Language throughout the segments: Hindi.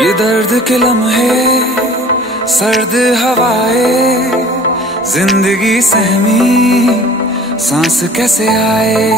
दर्द के लम्हे, सर्द हवाए, ज़िंदगी सहमी, सांस कैसे आए?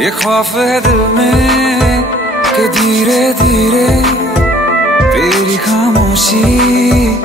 ये खौफ है दिल में कि धीरे धीरे तेरी खामोशी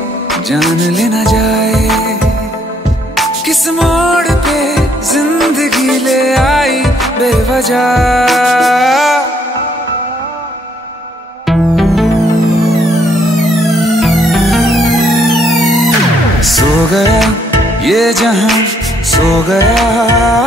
जान लेना जाए। किस मोड़ पे ज़िंदगी ले आई बेवजह? गया, ये जहाँ, सो गया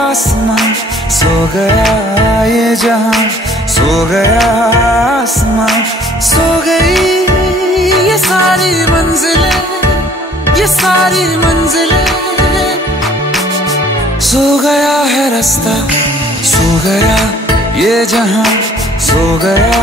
आसमां, सो गया ये जहाँ, सो गया आसमां, सो गई ये सारी मंजिलें, ये सारी मंजिलें। सो गया है रास्ता, सो गया ये जहाँ, सो गया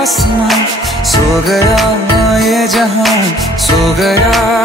आसमां, सो गया ये जहाँ, सो गया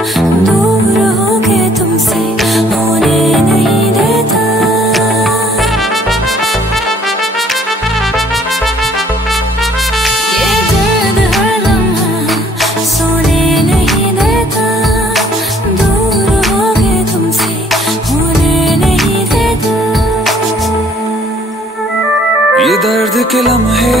ये दर्द के लम्हे,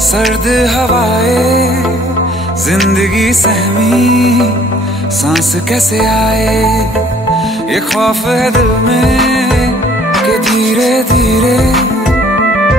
सर्द हवाए, ज़िंदगी सहमी, सांस कैसे आए? ये खौफ है दिल में कि धीरे धीरे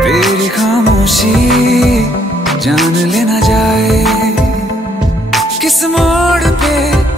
तेरी खामोशी जान लेना जाए। किस मोड़ पे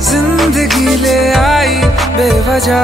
ज़िंदगी ले आई बेवजह?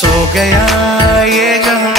सो गया ये जहाँ,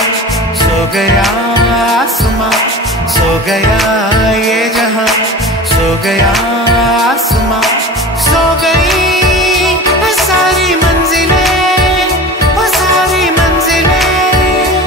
सो गया आसमां, सो गया ये जहाँ, सो गया आसमां, सो गई सारी मंजिलें, वो सारी मंजिलें।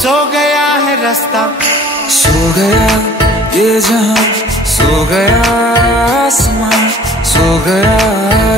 सो गया है रास्ता। सो गया ये जहाँ, सो गया आसमां, सो गया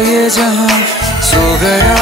ये जहाँ, सो गया